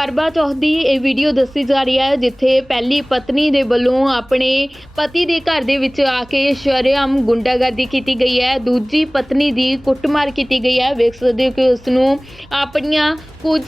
ਕਰਵਾ ਚੌਥ ਦੀ ਇਹ ਵੀਡੀਓ ਦੱਸੀ ਜਾ ਰਹੀ ਹੈ, ਜਿੱਥੇ ਪਹਿਲੀ ਪਤਨੀ ਦੇ ਵੱਲੋਂ ਆਪਣੇ ਪਤੀ ਦੇ ਘਰ ਦੇ ਵਿੱਚ ਆ ਕੇ ਸ਼ਰੇਆਮ ਗੁੰਡਾਗਰਦੀ ਕੀਤੀ ਗਈ ਹੈ। ਦੂਜੀ ਪਤਨੀ ਦੀ ਕੁੱਟਮਾਰ ਕੀਤੀ ਗਈ ਹੈ। ਵੇਖ ਸਕਦੇ ਹੋ ਕਿ ਉਸ ਨੂੰ ਆਪਣੀਆਂ ਕੁਝ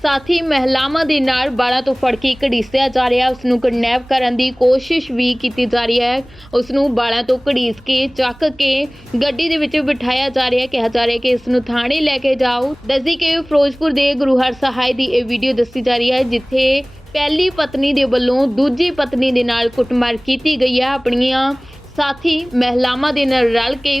ਸਾਥੀ ਮਹਿਲਾਵਾਂ ਦੇ ਨਾਲ ਬਾਲਾਂ ਤੋਂ ਫੜ ਕੇ ਘੜੀਸਿਆ ਜਾ ਰਿਹਾ। ਉਸ ਨੂੰ ਕਿਡਨੈਪ ਕਰਨ ਦੀ ਕੋਸ਼ਿਸ਼ ਵੀ ਕੀਤੀ ਜਾ ਰਹੀ ਹੈ। ਉਸ ਨੂੰ ਬਾਲਾਂ ਤੋਂ ਘੜੀਸ ਕੇ, ਚੱਕ ਕੇ ਗੱਡੀ ਦੇ ਵਿੱਚ ਬਿਠਾਇਆ ਜਾ ਰਿਹਾ ਕਿਹਾ ਜਾ ਰਿਹਾ ਕਿ ਇਸ ਨੂੰ ਥਾਣੇ ਲੈ ਕੇ ਜਾਓ। ਦੱਸੀ ਕਿ ਫਿਰੋਜ਼ਪੁਰ ਦੇ ਗੁਰੂ ਹਰ ਸਹਾਇ ਦੀ ਇਹ ਵੀਡੀਓ ਦੱਸੀ ਜਾ ਰਹੀ ਹੈ, ਜਿੱਥੇ ਪਹਿਲੀ ਪਤਨੀ ਦੇ ਵੱਲੋਂ ਦੂਜੀ ਪਤਨੀ ਦੇ ਨਾਲ ਕੁੱਟਮਾਰ ਕੀਤੀ ਗਈ ਹੈ। ਆਪਣੀਆਂ ਸਾਥੀ ਮਹਿਲਾਵਾਂ ਦੇ ਨਾਲ ਰਲ ਕੇ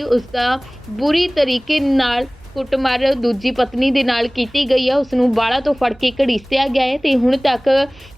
ਉਸ ਦਾ ਬੁਰੀ ਤਰੀਕੇ ਨਾਲ ਕੁੱਟਮਾਰ ਦੂਜੀ ਪਤਨੀ ਦੇ ਨਾਲ ਕੀਤੀ ਗਈ ਹੈ ਉਸ ਨੂੰ ਬਾਲਾਂ ਤੋਂ ਫੜ ਕੇ ਘੜੀਸਿਆ ਗਿਆ ਹੈ ਤੇ ਹੁਣ ਤੱਕ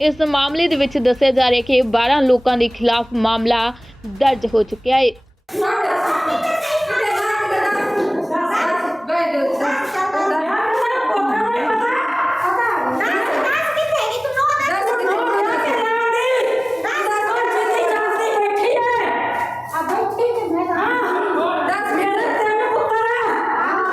ਇਸ ਮਾਮਲੇ ਦੇ ਵਿੱਚ ਦੱਸਿਆ ਜਾ ਰਿਹਾ ਕਿ 12 ਲੋਕਾਂ ਦੇ ਖਿਲਾਫ ਮਾਮਲਾ ਦਰਜ ਹੋ ਚੁੱਕਿਆ ਹੈ।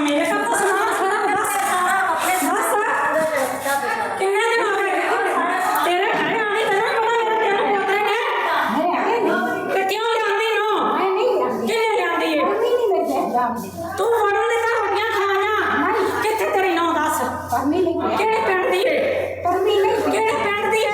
ਮੇਰੇ ਕੋਲ ਤਾਂ ਸਮਾਨ ਸਾਰਾ ਦੱਸ ਦੱਸ। ਕਿੰਨੇ ਦਿਨ ਹੋ ਗਏ? ਤੇਰੇ ਘਰੇ ਆਣੀ ਤੈਨੂੰ ਪਤਾ ਮੇਰੇ ਤੈਨੂੰ ਪੋਤਰੇ ਨੇ। ਤੇ ਕਿਉਂ ਜਾਂਦੀ ਨੂੰ? ਕਿੰਨੇ ਜਾਂਦੀ ਏ? ਤੂੰ ਵੜਨ ਦੇ ਘਰ ਰੋਟੀਆਂ ਖਾਣਾ ਕਿੱਥੇ ਤੇਰੀ ਨੌ ਦੱਸ? ਦੀ ਏ ਕਿਹੜੇ ਪਿੰਡ ਦੀ ਏ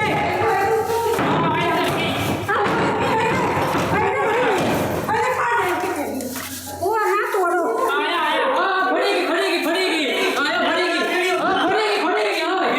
ਆਇਆ ਆਇਆ ਆ ਫੜੇਗੀ ਫੜੇਗੀ ਫੜੇਗੀ ਆਇਆ ਫੜੇਗੀ ਆ ਫੜੇਗੀ ਫੜੇਗੀ ਆ ਓਏ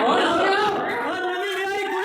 ਹੋਰ ਹੋਰ ਨਵੀਂ ਵਿਆਹੀ ਕੁੜੀ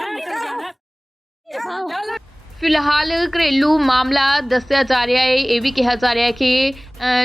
ਫਿਲਹਾਲ ਘਰੇਲੂ ਮਾਮਲਾ ਦੱਸਿਆ ਜਾ ਰਿਹਾ ਹੈ ਇਹ ਵੀ ਕਿਹਾ ਜਾ ਰਿਹਾ ਹੈ ਕਿ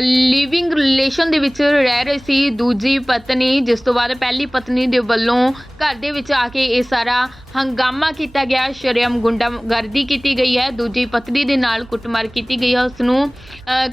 ਲਿਵਿੰਗ ਰਿਲੇਸ਼ਨ ਦੇ ਵਿੱਚ ਰਹਿ ਰਹੀ ਸੀ ਦੂਜੀ ਪਤਨੀ, ਜਿਸ ਤੋਂ ਬਾਅਦ ਪਹਿਲੀ ਪਤਨੀ ਦੇ ਵੱਲੋਂ ਘਰ ਦੇ ਵਿੱਚ ਆ ਕੇ ਇਹ ਸਾਰਾ ਹੰਗਾਮਾ ਕੀਤਾ ਗਿਆ, ਸ਼ਰੇਆਮ ਗੁੰਡਾਗਰਦੀ ਕੀਤੀ ਗਈ ਹੈ। ਦੂਜੀ ਪਤਨੀ ਦੇ ਨਾਲ ਕੁੱਟਮਾਰ ਕੀਤੀ ਗਈ ਹੈ। ਉਸ ਨੂੰ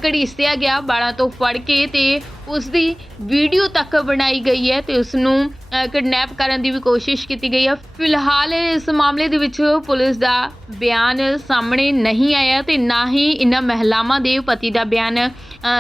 ਘੜੀਸਿਆ ਗਿਆ ਬਾਲਾਂ ਤੋਂ ਫੜ ਕੇ ਤੇ ਉਸ ਦੀ ਵੀਡੀਓ ਤੱਕ ਬਣਾਈ ਗਈ ਹੈ ਤੇ ਉਸ ਨੂੰ ਕਿਡਨੈਪ ਕਰਨ ਦੀ ਵੀ ਕੋਸ਼ਿਸ਼ ਕੀਤੀ ਗਈ ਹੈ। ਫਿਲਹਾਲ ਇਸ ਮਾਮਲੇ ਦੇ ਵਿੱਚ ਪੁਲਿਸ ਦਾ ਬਿਆਨ ਸਾਹਮਣੇ ਨਹੀਂ ਆਇਆ ਤੇ ਨਾ ਹੀ ਇਹਨਾਂ ਮਹਿਲਾਵਾਂ ਦੇ ਪਤੀ ਦਾ ਬਿਆਨ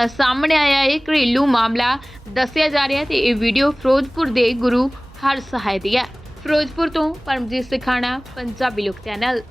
ਸਾਹਮਣੇ ਆਇਆ ਇਹ ਘਰੇਲੂ ਮਾਮਲਾ ਦੱਸਿਆ ਜਾ ਰਿਹਾ ਹੈ ਤੇ ਇਹ ਵੀਡੀਓ ਫਿਰੋਜ਼ਪੁਰ ਦੇ ਗੁਰੂ ਹਰ ਸਹਾਇ ਦੀ ਹੈ। ਫਿਰੋਜ਼ਪੁਰ ਤੋਂ ਪਰਮਜੀਤ ਸਿਖਾਣਾ, ਪੰਜਾਬੀ ਲੋਕ ਚੈਨਲ।